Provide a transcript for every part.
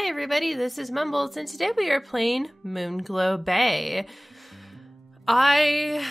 Hi, everybody. This is Mumbles, and today we are playing Moonglow Bay. I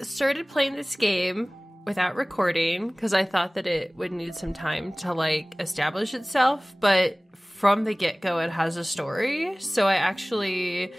started playing this game without recording because I thought that it would need some time to like establish itself, but from the get go, it has a story. So I actually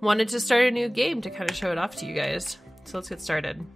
wanted to start a new game to kind of show it off to you guys. So let's get started.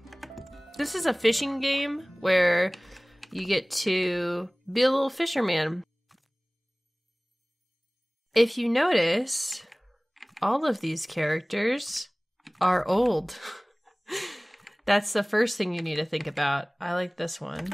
This is a fishing game where you get to be a little fisherman if you notice, all of these characters are old. That's the first thing you need to think about. I like this one.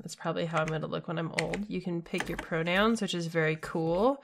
That's probably how I'm going to look when I'm old. You can pick your pronouns, which is very cool.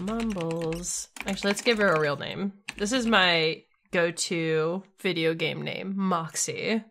Mumbles. Actually, let's give her a real name. This is my go to video game name, Moxie.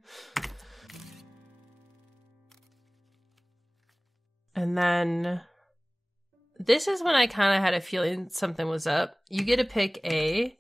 And then this is when I kind of had a feeling something was up. You get to pick a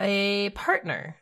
a partner.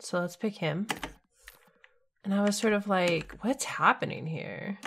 So let's pick him. And I was sort of like, what's happening here?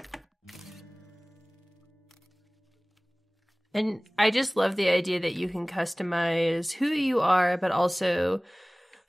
And I just love the idea that you can customize who you are, but also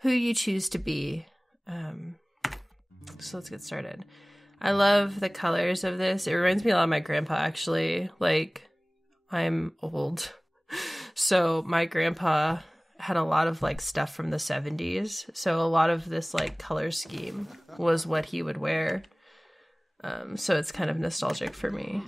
who you choose to be. Um, so let's get started. I love the colors of this. It reminds me a lot of my grandpa, actually. Like, I'm old. So, my grandpa had a lot of like stuff from the 70s. So, a lot of this like color scheme was what he would wear. Um, so, it's kind of nostalgic for me.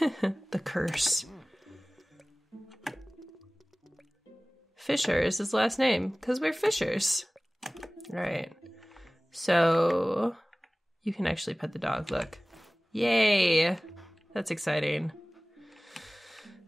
the curse. Fisher is his last name because we're fishers. Right. So you can actually pet the dog. Look. Yay! That's exciting.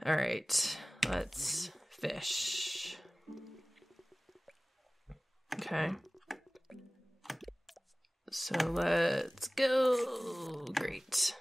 All right. Let's fish. Okay. So let's go. Great.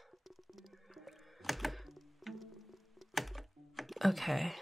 Okay.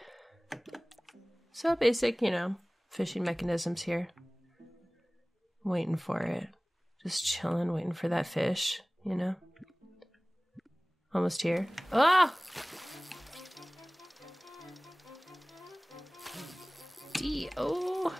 So basic, you know, fishing mechanisms here waiting for it. Just chilling, waiting for that fish, you know? Almost here. Ah! D O.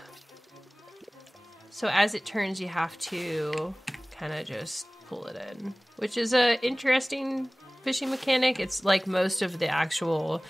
So as it turns, you have to kind of just pull it in, which is a interesting fishing mechanic. It's like most of the actual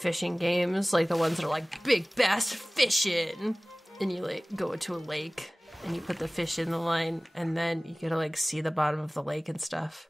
fishing games, like the ones that are like big bass fishing, and you like go into a lake and you put the fish in the line and then you get to like see the bottom of the lake and stuff.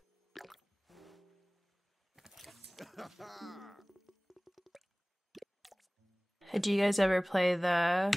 Do you guys ever play the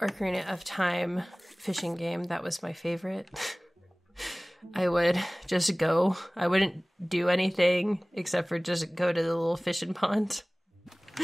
Ocarina of Time fishing game? That was my favorite. I would just go. I wouldn't do anything except for just go to the little fishing pond.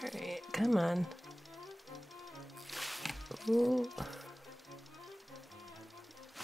Alright, come on. I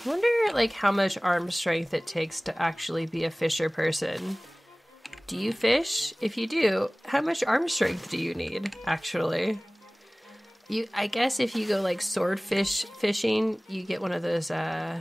wonder like how much arm strength it takes to actually be a fisher person. Do you fish? If you do, how much arm strength do you need actually? You I guess if you go like swordfish fishing, you get one of those uh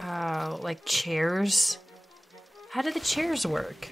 uh like chairs. How do the chairs work?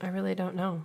I really don't know.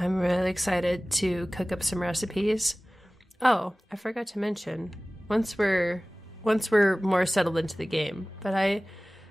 I'm really excited to cook up some recipes. Oh, I forgot to mention, once we're once we're more settled into the game, but I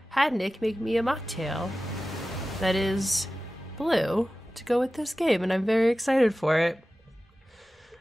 had Nick make me a mocktail that is blue to go with this game, and I'm very excited for it.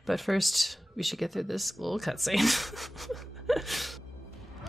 But first, we should get through this little cutscene.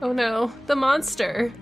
oh no, the monster!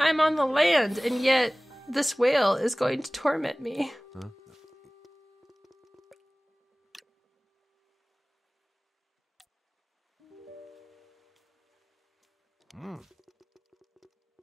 I'm on the land, and yet this whale is going to torment me. Huh?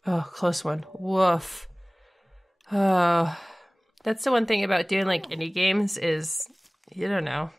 Oh, close one. Woof. Oh, that's the one thing about doing like indie games is you don't know.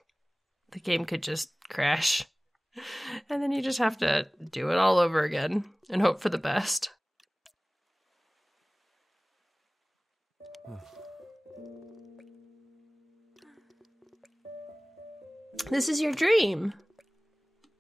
The game could just crash. And then you just have to do it all over again and hope for the best. This is your dream.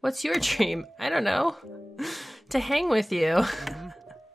What's your dream? I don't know. to hang with you.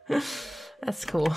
That's cool.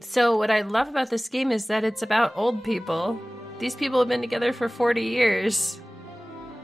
So, what I love about this game is that it's about old people. These people have been together for 40 years.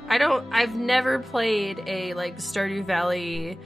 I don't, I've never played a like Stardew Valley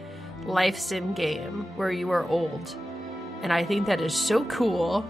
life sim game where you are old. And I think that is so cool.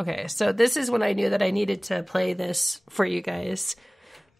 Okay, so this is when I knew that I needed to play this for you guys.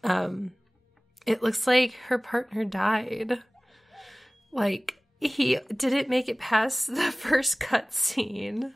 Um, it looks like her partner died. Like he didn't make it past the first cutscene.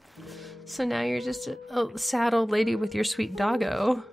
So now you're just a, a sad old lady with your sweet doggo.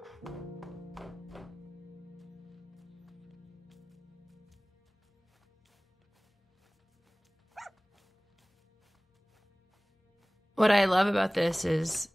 What I love about this is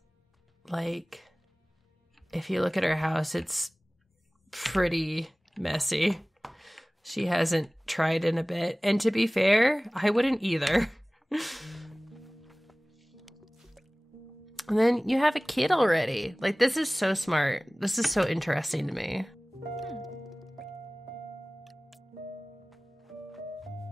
like if you look at her house, it's pretty messy. She hasn't tried in a bit. And to be fair, I wouldn't either. and then you have a kid already. Like, this is so smart. This is so interesting to me. Hmm.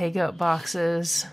Take out boxes.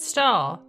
Stall.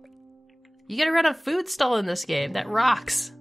You get to run a food stall in this game. That rocks.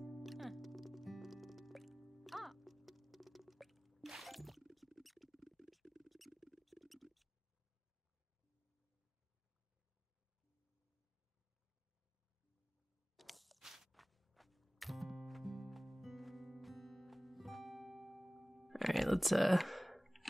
All right, let's uh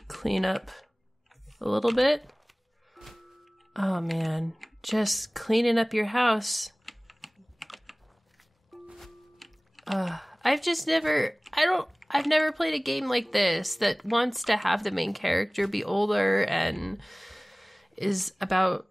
clean up a little bit. Oh man, just cleaning up your house. Uh, I've just never, I don't, I've never played a game like this that wants to have the main character be older and is about.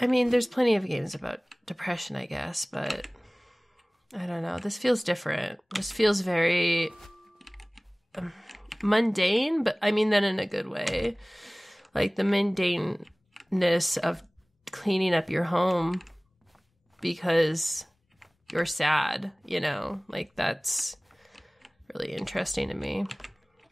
I mean, there's plenty of games about depression, I guess, but I don't know. This feels different. This feels very um, mundane, but I mean that in a good way like the mundaneness of cleaning up your home because you're sad, you know? Like that's really interesting to me.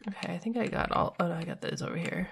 Okay, I think I got all oh no, I got those over here.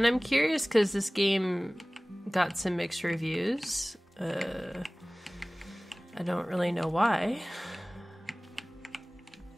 And I'm curious because this game got some mixed reviews. Uh, I don't really know why,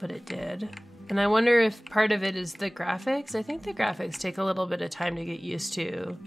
but it did. And I wonder if part of it is the graphics. I think the graphics take a little bit of time to get used to.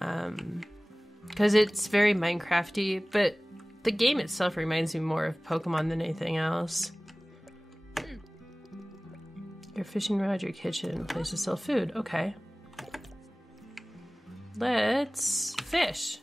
Um, because it's very Minecrafty, but the game itself reminds me more of Pokemon than anything else. Your fishing rod, your kitchen, place to sell food. Okay. Let's fish.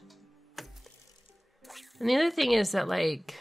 And the other thing is that, like,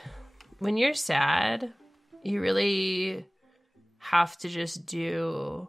when you're sad, you really have to just do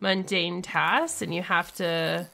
mundane tasks and you have to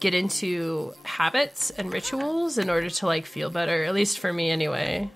get into habits and rituals in order to like feel better, at least for me anyway.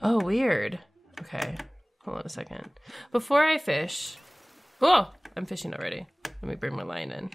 Oh, weird. Okay, hold on a second. Before I fish, oh, I'm fishing already. Let me bring my line in.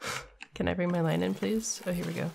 Can I bring my line in, please? Oh, here we go.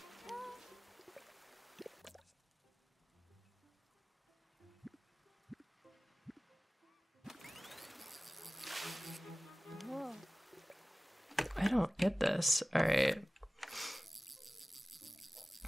I don't get this. All right.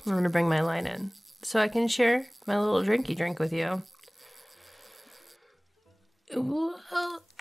I'm to bring my line in so I can share my little drinky drink with you.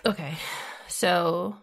Okay. So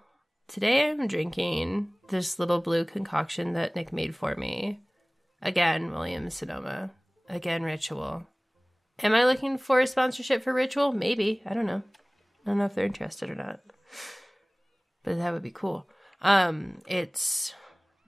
today I'm drinking this little blue concoction that Nick made for me. Again, Williams Sonoma. Again, Ritual. Am I looking for a sponsorship for Ritual? Maybe. I don't know. I don't know if they're interested or not. But that would be cool. Um, it's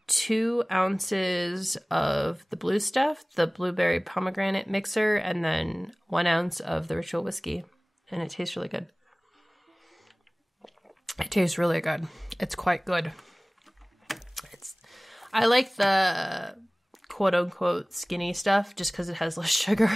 two ounces of the blue stuff, the blueberry pomegranate mixer, and then one ounce of the ritual whiskey. And it tastes really good. It tastes really good. It's quite good. It's I like the quote unquote skinny stuff just because it has less sugar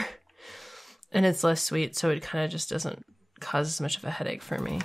and it's less sweet, so it kind of just doesn't cause as much of a headache for me.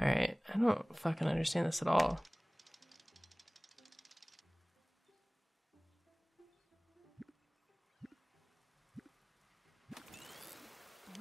Alright, I don't fucking understand this at all.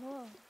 I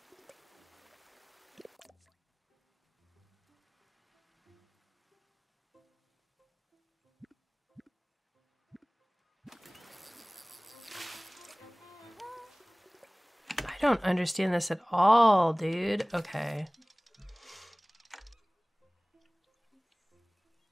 don't understand this at all, dude. Okay.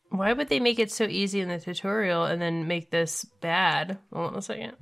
Why would they make it so easy in the tutorial and then make this bad? Hold on a second.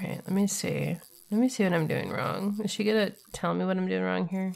Alright, let me see. Let me see what I'm doing wrong. Is she gonna tell me what I'm doing wrong here?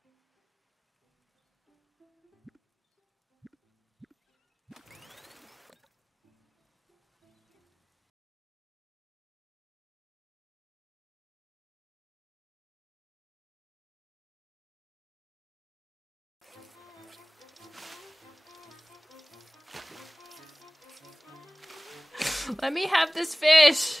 Fish.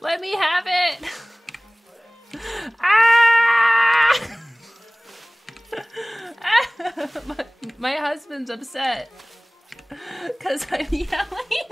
Let me have it. Ah! my, my husband's upset because I'm yelling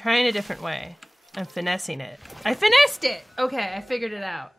trying a different way. I'm finessing it. I finessed it! Okay, I figured it out.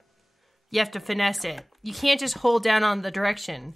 You have to finesse it. You can't just hold down on the direction.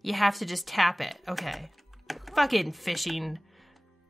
You have to just tap it. Okay. Fucking fishing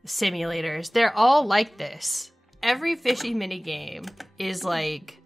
simulators. They're all like this. Every fishing mini game is like,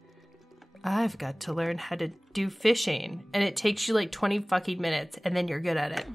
I've got to learn how to do fishing. And it takes you like 20 fucking minutes and then you're good at it.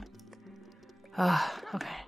Ah, okay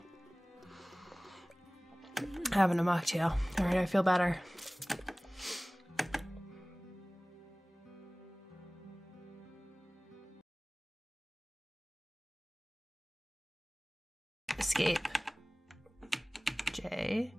having a mocktail. All right, I feel better. Escape. J.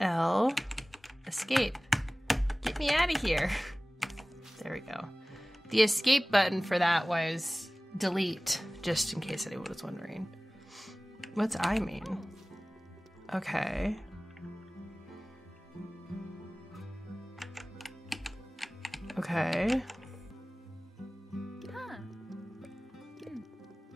L. Escape. Get me out of here. There we go. The escape button for that was delete, just in case anyone was wondering. What's I mean? Okay. Okay.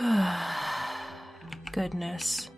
Goodness.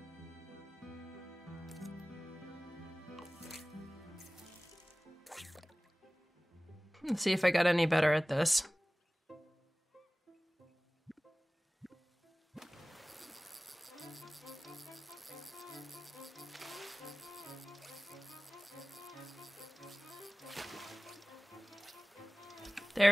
Let's see if I got any better at this.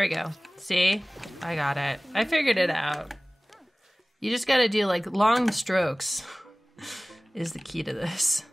We go. See? I got it. I figured it out. You just gotta do like long strokes is the key to this.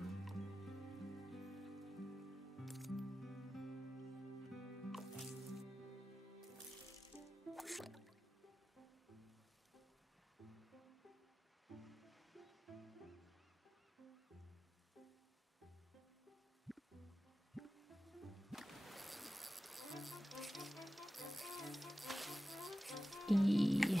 E,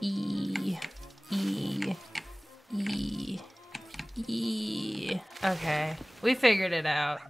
E, E, E, E. Okay, we figured it out.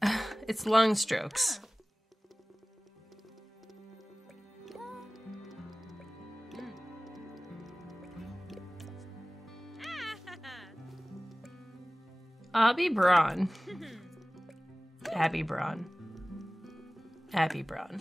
it's long strokes. Abby Braun. Abby Braun. Abby Braun.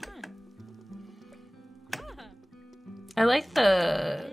I like the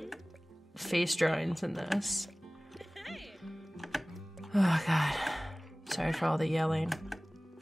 face drawings in this. Oh god. Sorry for all the yelling.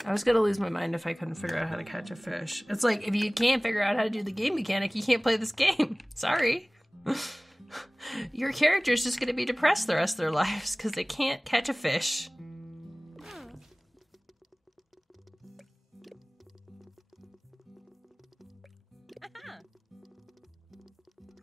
I was gonna lose my mind if I couldn't figure out how to catch a fish. It's like if you can't figure out how to do the game mechanic, you can't play this game. Sorry. Your character's just gonna be depressed the rest of their lives because they can't catch a fish.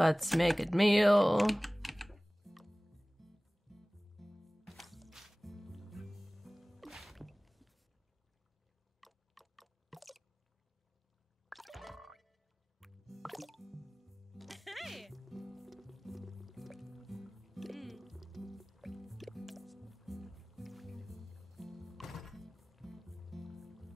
Let's make a meal.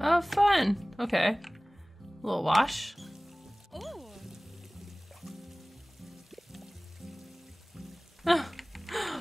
Oh, fun. Okay. A little wash.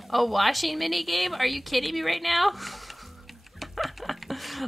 A washing mini game? Are you kidding me right now?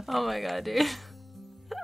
oh my god, dude.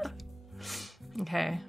okay.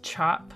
Chop.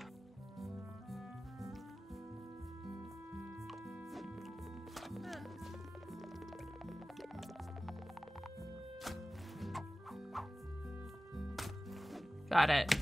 Got it.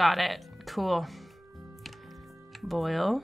Got it. Cool. Boil.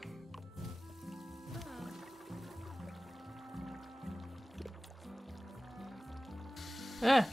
Ah.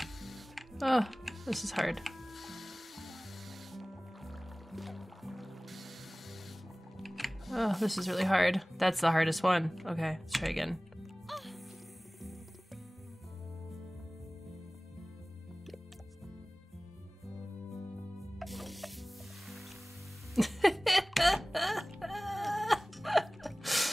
Oh, this is hard. Oh, this is really hard. That's the hardest one. Okay, let's try again.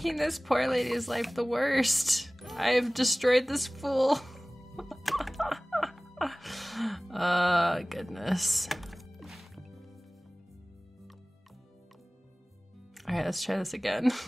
Making this poor lady's life the worst. I have destroyed this fool. uh, goodness. Alright, let's try this again.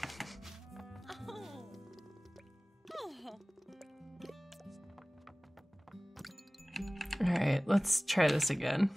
Alright, let's try this again.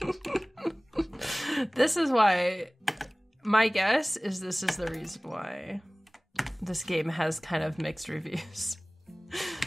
this is why my guess is this is the reason why this game has kind of mixed reviews.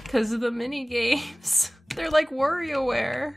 Because of the mini games. They're like WarioWare.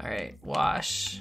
Alright, wash.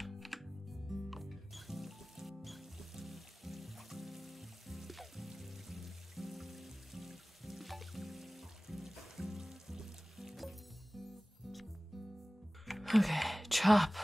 Okay, chop.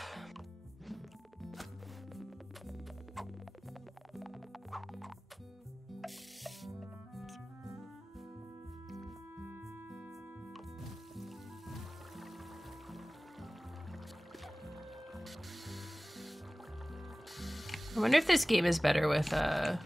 I wonder if this game is better with a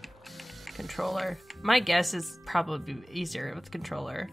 controller. My guess is probably easier with controller,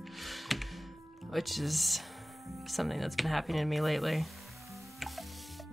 which is something that's been happening to me lately.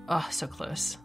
Oh, so close.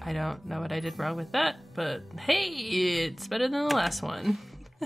I don't know what I did wrong with that, but hey, it's better than the last one.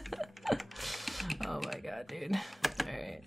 oh my god, dude. Alright.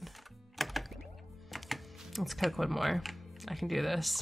Let's cook one more. I can do this.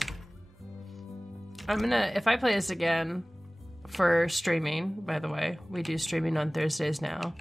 I'm gonna, if I play this again for streaming, by the way, we do streaming on Thursdays now.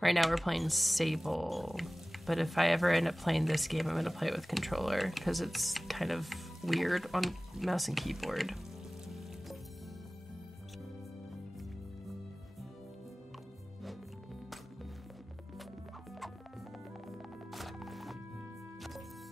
Right now we're playing Sable, but if I ever end up playing this game, I'm gonna play it with controller because it's kind of weird on mouse and keyboard.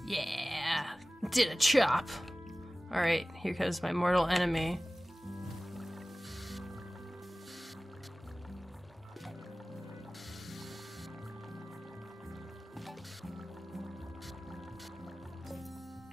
Yeah, did a chop. All right, here comes my mortal enemy.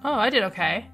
Oh, I did okay.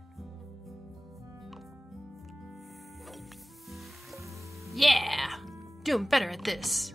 Yeah! Doing better at this.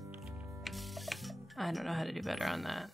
I don't know how to do better on that.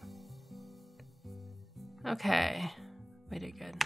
Okay. We did good.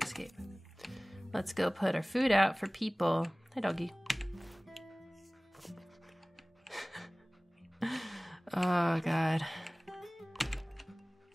Escape. Let's go put our food out for people. Hi, doggy. oh, God.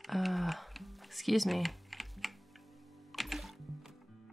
Uh, excuse me.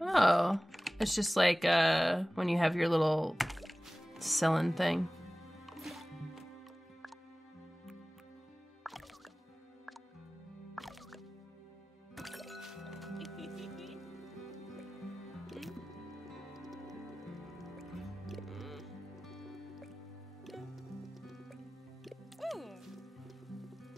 Oh, it's just like uh, when you have your little selling thing.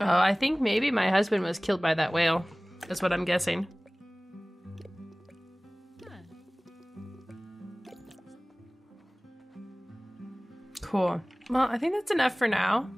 Oh, I think maybe my husband was killed by that whale. Is what I'm guessing. Cool. Well, I think that's enough for now.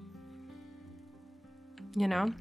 You know?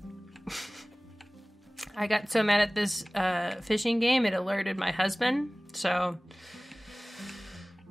I got so mad at this uh, fishing game, it alerted my husband. So,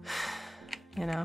you know,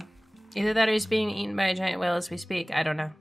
either that or he's being eaten by a giant whale as we speak. I don't know.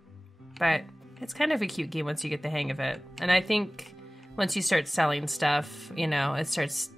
But it's kind of a cute game once you get the hang of it. And I think once you start selling stuff, you know, it starts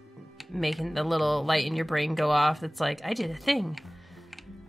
making the little light in your brain go off. It's like, I did a thing.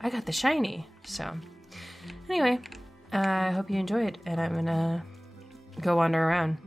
I got the shiny. So, anyway, I hope you enjoyed, and I'm gonna go wander around.